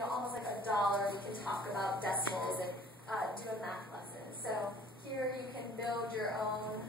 you know, almost like a dollar, we can talk about decimals and uh, do a math lesson. So here you can build your own.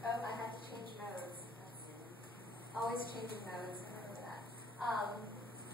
Oh, I have to change modes. Always changing modes, remember that. Um,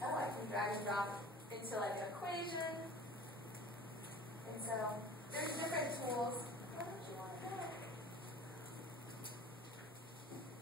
oh, I can drag and drop into like an equation. And so there's different tools.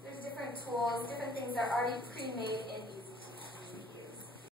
There's different tools, different things that are already pre-made in.